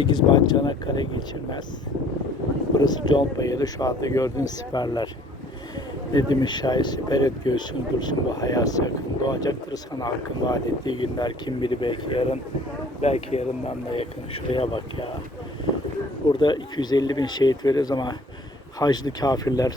18 Mart Çanakkale geçilmez. Burası Conpa yeri şu anda gördüğünüz siperler. Nedim şair siper et göğsün dursun bu hayası yakın. Doğacaktır sana hakkın vaat ettiği günler kim bilir belki yarın belki yarından da yakın. Şuraya bak ya. Burada 250 bin şehit veririz ama haclı kafirler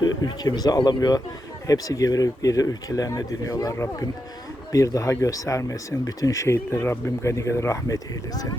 ülkemizi alamıyor. Hepsi geberip geri ülkelerine dönüyorlar. Rabbim bir daha göstermesin. Bütün şehitleri Rabbim gani gani rahmet eylesin.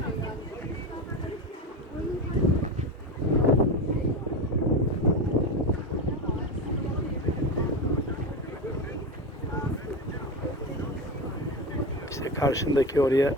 İşte karşındaki oraya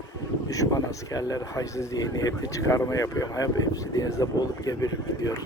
düşman askerler haciz diye niyetli çıkarma yapıyor ama hep- hepsi denizde boğulup geberip gidiyor.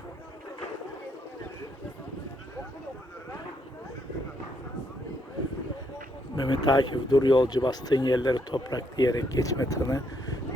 Mehmet Akif dur yolcu bastığın yerleri toprak diyerek geçme tanı.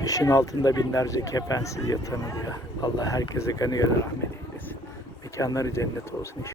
Düşün altında binlerce kefensiz yatanı diyor. Allah herkese gani rahmet eylesin. Mekanları cennet olsun.